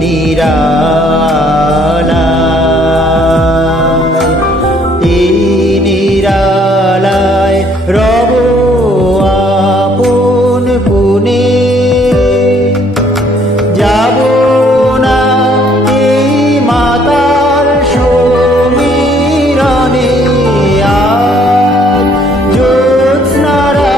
নিরা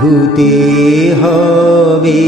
ধুতে হবে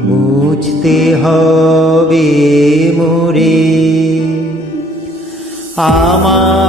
মুছতে হবে মোরে। আমার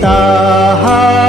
大海。